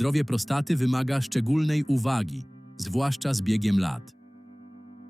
Zdrowie prostaty wymaga szczególnej uwagi, zwłaszcza z biegiem lat.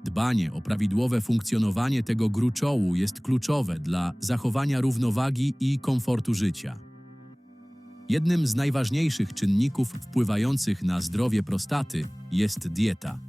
Dbanie o prawidłowe funkcjonowanie tego gruczołu jest kluczowe dla zachowania równowagi i komfortu życia. Jednym z najważniejszych czynników wpływających na zdrowie prostaty jest dieta.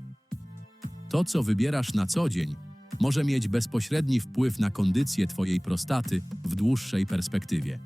To, co wybierasz na co dzień, może mieć bezpośredni wpływ na kondycję Twojej prostaty w dłuższej perspektywie.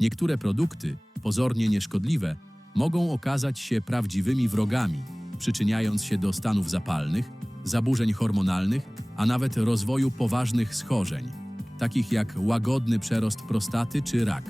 Niektóre produkty, pozornie nieszkodliwe, mogą okazać się prawdziwymi wrogami, przyczyniając się do stanów zapalnych, zaburzeń hormonalnych, a nawet rozwoju poważnych schorzeń, takich jak łagodny przerost prostaty czy rak.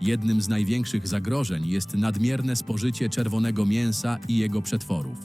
Jednym z największych zagrożeń jest nadmierne spożycie czerwonego mięsa i jego przetworów.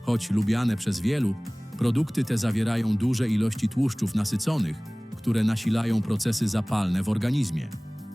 Choć lubiane przez wielu, produkty te zawierają duże ilości tłuszczów nasyconych, które nasilają procesy zapalne w organizmie.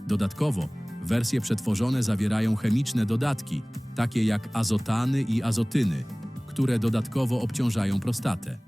Dodatkowo, wersje przetworzone zawierają chemiczne dodatki, takie jak azotany i azotyny, które dodatkowo obciążają prostatę.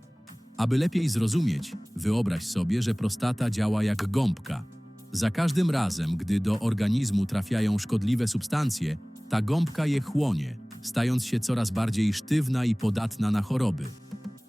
Aby lepiej zrozumieć, wyobraź sobie, że prostata działa jak gąbka. Za każdym razem, gdy do organizmu trafiają szkodliwe substancje, ta gąbka je chłonie, stając się coraz bardziej sztywna i podatna na choroby.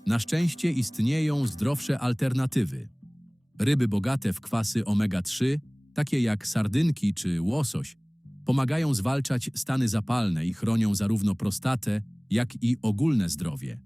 Na szczęście istnieją zdrowsze alternatywy. Ryby bogate w kwasy omega-3, takie jak sardynki czy łosoś, pomagają zwalczać stany zapalne i chronią zarówno prostatę, jak i ogólne zdrowie.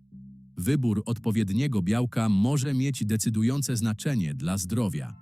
Wybór odpowiedniego białka może mieć decydujące znaczenie dla zdrowia.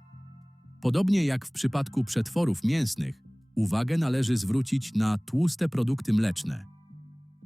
Podobnie jak w przypadku przetworów mięsnych, uwagę należy zwrócić na tłuste produkty mleczne.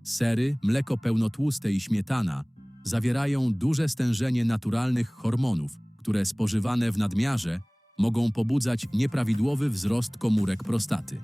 Sery, mleko pełnotłuste i śmietana zawierają duże stężenie naturalnych hormonów, które spożywane w nadmiarze mogą pobudzać nieprawidłowy wzrost komórek prostaty.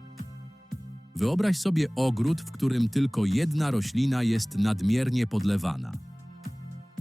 Wyobraź sobie ogród, w którym tylko jedna roślina jest nadmiernie podlewana.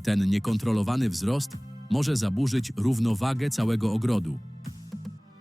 Ten niekontrolowany wzrost może zaburzyć równowagę całego ogrodu.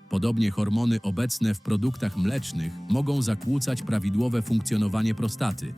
Podobnie hormony obecne w produktach mlecznych mogą zakłócać prawidłowe funkcjonowanie prostaty.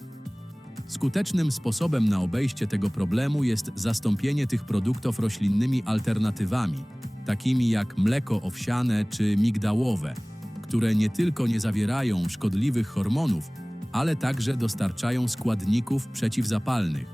Skutecznym sposobem na obejście tego problemu jest zastąpienie tych produktów roślinnymi alternatywami, takimi jak mleko owsiane czy migdałowe, które nie tylko nie zawierają szkodliwych hormonów, ale także dostarczają składników przeciwzapalnych.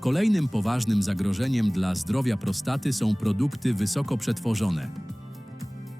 Kolejnym poważnym zagrożeniem dla zdrowia prostaty są produkty wysoko przetworzone.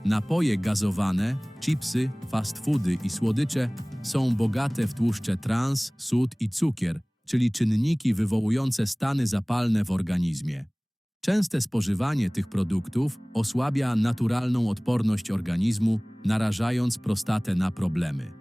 Napoje gazowane, chipsy, fast foody i słodycze są bogate w tłuszcze trans, sód i cukier, czyli czynniki wywołujące stany zapalne w organizmie. Częste spożywanie tych produktów osłabia naturalną odporność organizmu, narażając prostatę na problemy.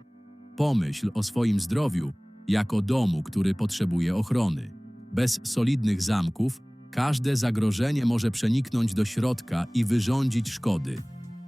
Pomyśl o swoim zdrowiu jako domu, który potrzebuje ochrony. Bez solidnych zamków każde zagrożenie może przeniknąć do środka i wyrządzić szkody.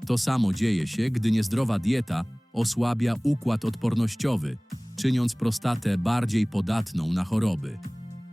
To samo dzieje się, gdy niezdrowa dieta osłabia układ odpornościowy, czyniąc prostatę bardziej podatną na choroby.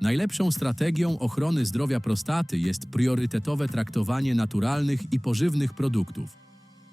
Najlepszą strategią ochrony zdrowia prostaty jest priorytetowe traktowanie naturalnych i pożywnych produktów.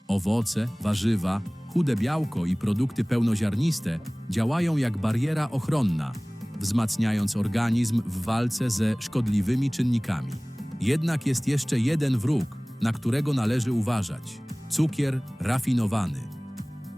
Owoce, warzywa, chude białko i produkty pełnoziarniste działają jak bariera ochronna, wzmacniając organizm w walce ze szkodliwymi czynnikami. Jednak jest jeszcze jeden wróg, na którego należy uważać cukier rafinowany.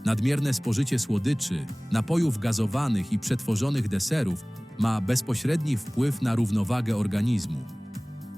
Nadmierne spożycie słodyczy, napojów gazowanych i przetworzonych deserów ma bezpośredni wpływ na równowagę organizmu.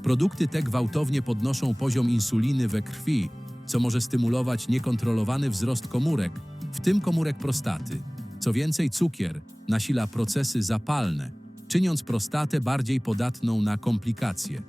Produkty te gwałtownie podnoszą poziom insuliny we krwi, co może stymulować niekontrolowany wzrost komórek, w tym komórek prostaty. Co więcej, cukier nasila procesy zapalne, czyniąc prostatę bardziej podatną na komplikacje.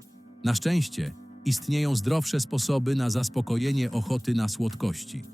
Na szczęście istnieją zdrowsze sposoby na zaspokojenie ochoty na słodkości.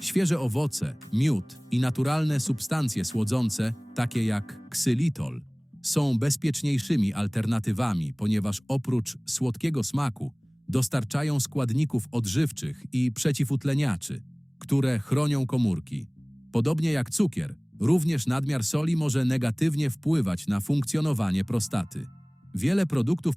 Świeże owoce, miód i naturalne substancje słodzące, takie jak ksylitol, są bezpieczniejszymi alternatywami, ponieważ oprócz słodkiego smaku dostarczają składników odżywczych i przeciwutleniaczy, które chronią komórki. Podobnie jak cukier, również nadmiar soli może negatywnie wpływać na funkcjonowanie prostaty. Wiele produktów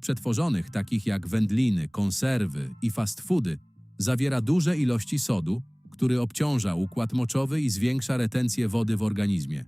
przetworzonych, takich jak wędliny, konserwy i fast foody, zawiera duże ilości sodu, który obciąża układ moczowy i zwiększa retencję wody w organizmie.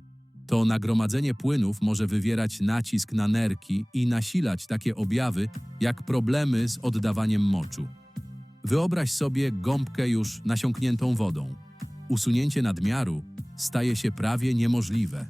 To nagromadzenie płynów może wywierać nacisk na nerki i nasilać takie objawy jak problemy z oddawaniem moczu. Wyobraź sobie gąbkę już nasiąkniętą wodą. Usunięcie nadmiaru staje się prawie niemożliwe.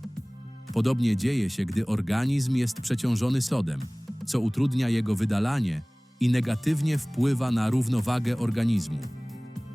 Podobnie dzieje się, gdy organizm jest przeciążony sodem, co utrudnia jego wydalanie i negatywnie wpływa na równowagę organizmu.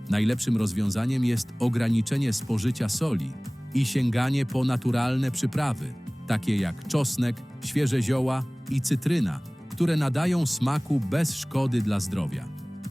Najlepszym rozwiązaniem jest ograniczenie spożycia soli i sięganie po naturalne przyprawy, takie jak czosnek, świeże zioła i cytryna, które nadają smaku bez szkody dla zdrowia.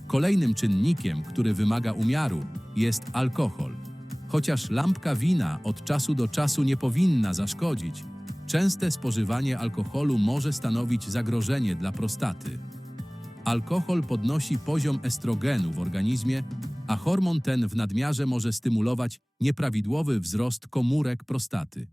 Kolejnym czynnikiem, który wymaga umiaru, jest alkohol. Chociaż lampka wina od czasu do czasu nie powinna zaszkodzić, częste spożywanie alkoholu może stanowić zagrożenie dla prostaty. Alkohol podnosi poziom estrogenu w organizmie, a hormon ten w nadmiarze może stymulować nieprawidłowy wzrost komórek prostaty.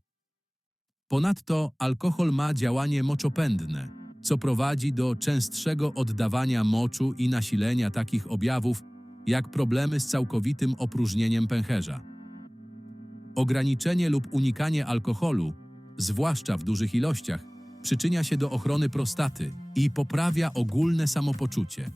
Ponadto alkohol ma działanie moczopędne, co prowadzi do częstszego oddawania moczu i nasilenia takich objawów jak problemy z całkowitym opróżnieniem pęcherza. Ograniczenie lub unikanie alkoholu, zwłaszcza w dużych ilościach, przyczynia się do ochrony prostaty i poprawia ogólne samopoczucie.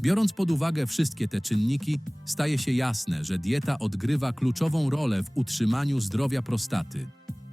Biorąc pod uwagę wszystkie te czynniki, staje się jasne, że dieta odgrywa kluczową rolę w utrzymaniu zdrowia prostaty.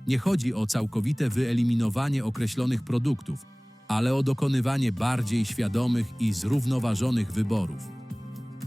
Nie chodzi o całkowite wyeliminowanie określonych produktów, ale o dokonywanie bardziej świadomych i zrównoważonych wyborów.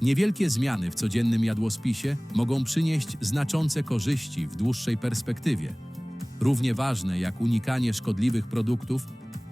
Niewielkie zmiany w codziennym jadłospisie mogą przynieść znaczące korzyści w dłuższej perspektywie. Równie ważne jak unikanie szkodliwych produktów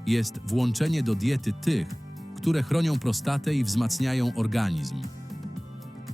jest włączenie do diety tych, które chronią prostatę i wzmacniają organizm.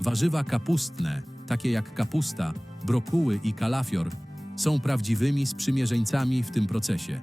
Warzywa kapustne, takie jak kapusta, brokuły i kalafior, są prawdziwymi sprzymierzeńcami w tym procesie.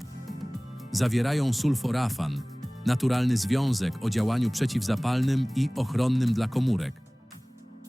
Zawierają sulforafan, naturalny związek o działaniu przeciwzapalnym i ochronnym dla komórek.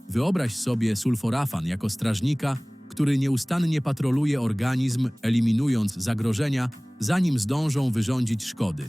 Wyobraź sobie sulforafan jako strażnika, który nieustannie patroluje organizm, eliminując zagrożenia, zanim zdążą wyrządzić szkody.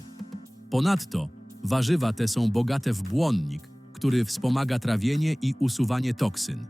Ponadto warzywa te są bogate w błonnik, który wspomaga trawienie i usuwanie toksyn.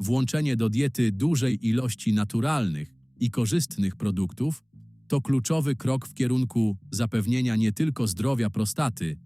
Włączenie do diety dużej ilości naturalnych i korzystnych produktów to kluczowy krok w kierunku zapewnienia nie tylko zdrowia prostaty,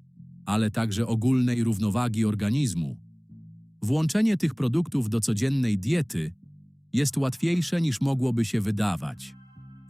ale także ogólnej równowagi organizmu. Włączenie tych produktów do codziennej diety jest łatwiejsze niż mogłoby się wydawać.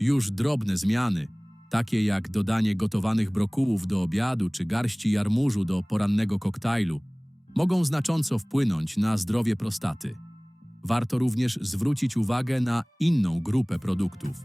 Już drobne zmiany, takie jak dodanie gotowanych brokułów do obiadu czy garści jarmużu do porannego koktajlu, mogą znacząco wpłynąć na zdrowie prostaty. Warto również zwrócić uwagę na inną grupę produktów.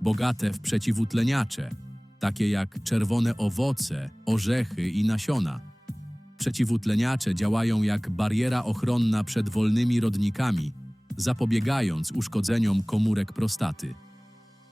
Bogate w przeciwutleniacze, takie jak czerwone owoce, orzechy i nasiona. Przeciwutleniacze działają jak bariera ochronna przed wolnymi rodnikami, zapobiegając uszkodzeniom komórek prostaty.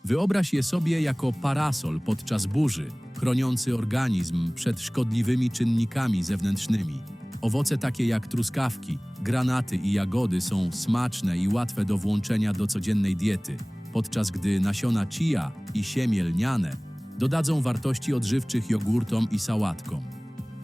Wyobraź je sobie jako parasol podczas burzy, chroniący organizm przed szkodliwymi czynnikami zewnętrznymi. Owoce takie jak truskawki, granaty i jagody są smaczne i łatwe do włączenia do codziennej diety, podczas gdy nasiona chia i siemię lniane dodadzą wartości odżywczych jogurtom i sałatkom.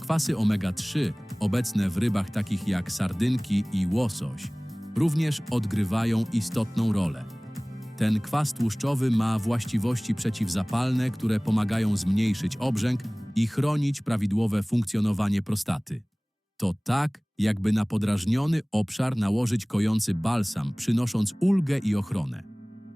Kwasy omega-3, obecne w rybach takich jak sardynki i łosoś, również odgrywają istotną rolę. Ten kwas tłuszczowy ma właściwości przeciwzapalne, które pomagają zmniejszyć obrzęk i chronić prawidłowe funkcjonowanie prostaty. To tak, jakby na podrażniony obszar nałożyć kojący balsam, przynosząc ulgę i ochronę.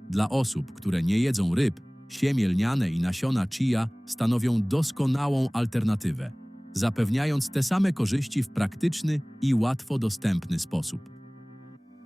Dla osób, które nie jedzą ryb, siemię lniane i nasiona chia stanowią doskonałą alternatywę, zapewniając te same korzyści w praktyczny i łatwo dostępny sposób.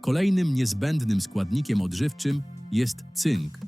Kolejnym niezbędnym składnikiem odżywczym jest cynk,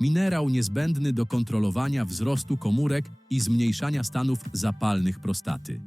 minerał niezbędny do kontrolowania wzrostu komórek i zmniejszania stanów zapalnych prostaty.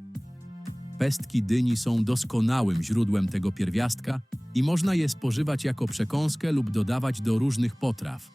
Pestki dyni są doskonałym źródłem tego pierwiastka i można je spożywać jako przekąskę lub dodawać do różnych potraw.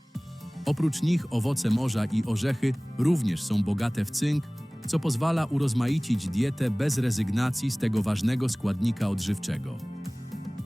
Oprócz nich owoce morza i orzechy również są bogate w cynk, co pozwala urozmaicić dietę bez rezygnacji z tego ważnego składnika odżywczego.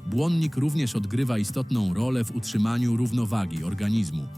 Błonnik również odgrywa istotną rolę w utrzymaniu równowagi organizmu.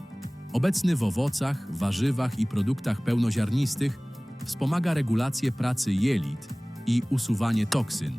Obecny w owocach, warzywach i produktach pełnoziarnistych wspomaga regulację pracy jelit i usuwanie toksyn.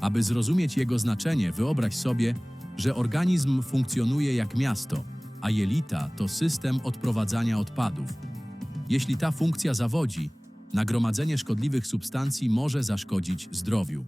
Aby zrozumieć jego znaczenie, wyobraź sobie, że organizm funkcjonuje jak miasto, a jelita to system odprowadzania odpadów. Jeśli ta funkcja zawodzi, nagromadzenie szkodliwych substancji może zaszkodzić zdrowiu.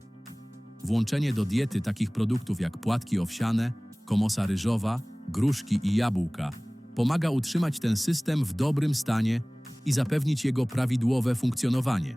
Włączenie do diety takich produktów jak płatki owsiane, komosa ryżowa, gruszki i jabłka pomaga utrzymać ten system w dobrym stanie i zapewnić jego prawidłowe funkcjonowanie.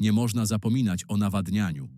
Nie można zapominać o nawadnianiu.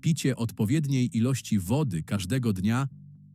Picie odpowiedniej ilości wody każdego dnia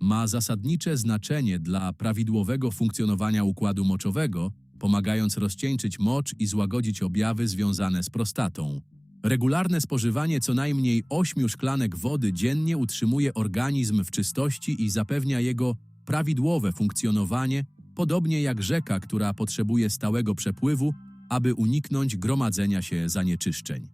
ma zasadnicze znaczenie dla prawidłowego funkcjonowania układu moczowego, pomagając rozcieńczyć mocz i złagodzić objawy związane z prostatą. Regularne spożywanie co najmniej 8 szklanek wody dziennie utrzymuje organizm w czystości i zapewnia jego prawidłowe funkcjonowanie, podobnie jak rzeka, która potrzebuje stałego przepływu, aby uniknąć gromadzenia się zanieczyszczeń.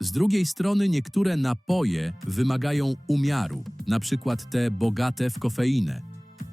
Z drugiej strony niektóre napoje wymagają umiaru, przykład te bogate w kofeinę.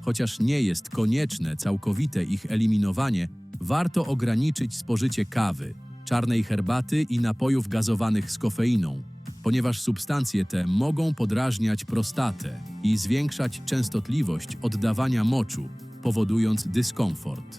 Chociaż nie jest konieczne całkowite ich eliminowanie, warto ograniczyć spożycie kawy, czarnej herbaty i napojów gazowanych z kofeiną, ponieważ substancje te mogą podrażniać prostatę i zwiększać częstotliwość oddawania moczu, powodując dyskomfort.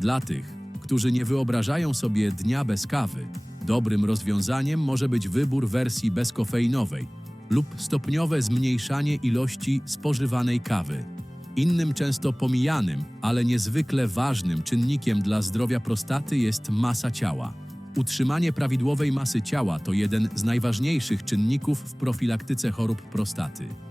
Dla tych, którzy nie wyobrażają sobie dnia bez kawy, dobrym rozwiązaniem może być wybór wersji bezkofeinowej lub stopniowe zmniejszanie ilości spożywanej kawy. Innym często pomijanym, ale niezwykle ważnym czynnikiem dla zdrowia prostaty jest masa ciała. Utrzymanie prawidłowej masy ciała to jeden z najważniejszych czynników w profilaktyce chorób prostaty.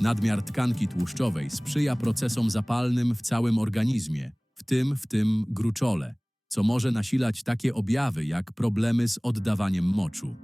Nadmiar tkanki tłuszczowej sprzyja procesom zapalnym w całym organizmie, w tym w tym gruczole, co może nasilać takie objawy jak problemy z oddawaniem moczu.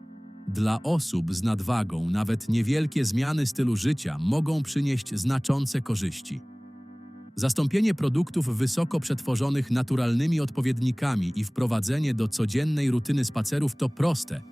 Dla osób z nadwagą nawet niewielkie zmiany stylu życia mogą przynieść znaczące korzyści. Zastąpienie produktów wysoko przetworzonych naturalnymi odpowiednikami i wprowadzenie do codziennej rutyny spacerów to proste,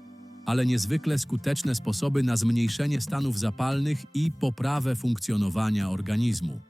ale niezwykle skuteczne sposoby na zmniejszenie stanów zapalnych i poprawę funkcjonowania organizmu.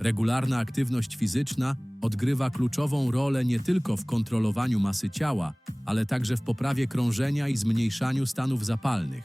Regularna aktywność fizyczna odgrywa kluczową rolę nie tylko w kontrolowaniu masy ciała, ale także w poprawie krążenia i zmniejszaniu stanów zapalnych.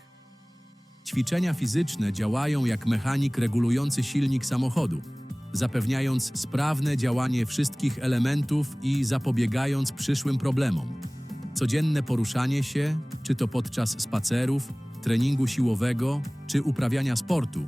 Ćwiczenia fizyczne działają jak mechanik regulujący silnik samochodu, zapewniając sprawne działanie wszystkich elementów i zapobiegając przyszłym problemom. Codzienne poruszanie się, czy to podczas spacerów, treningu siłowego, czy uprawiania sportu,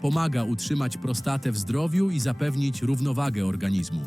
pomaga utrzymać prostatę w zdrowiu i zapewnić równowagę organizmu.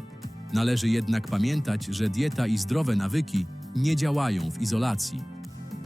Należy jednak pamiętać, że dieta i zdrowe nawyki nie działają w izolacji.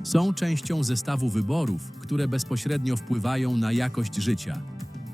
Są częścią zestawu wyborów, które bezpośrednio wpływają na jakość życia.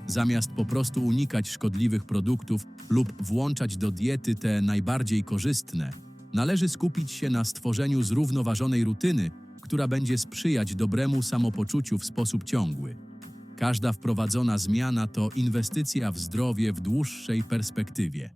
Zamiast po prostu unikać szkodliwych produktów lub włączać do diety te najbardziej korzystne, należy skupić się na stworzeniu zrównoważonej rutyny, która będzie sprzyjać dobremu samopoczuciu w sposób ciągły. Każda wprowadzona zmiana to inwestycja w zdrowie w dłuższej perspektywie.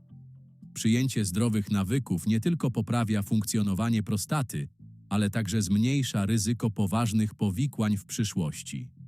Przyjęcie zdrowych nawyków nie tylko poprawia funkcjonowanie prostaty, ale także zmniejsza ryzyko poważnych powikłań w przyszłości.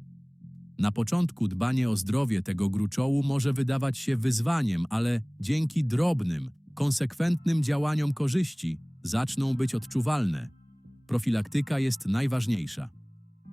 Na początku dbanie o zdrowie tego gruczołu może wydawać się wyzwaniem, ale dzięki drobnym, konsekwentnym działaniom korzyści zaczną być odczuwalne. Profilaktyka jest najważniejsza.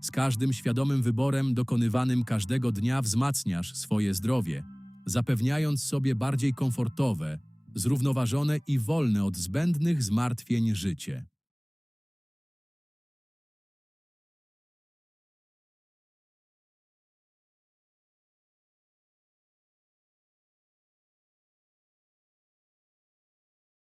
Z każdym świadomym wyborem dokonywanym każdego dnia wzmacniasz swoje zdrowie, zapewniając sobie bardziej komfortowe, zrównoważone i wolne od zbędnych zmartwień życie.